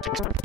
Thanks.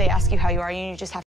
They ask you how you are, and you just have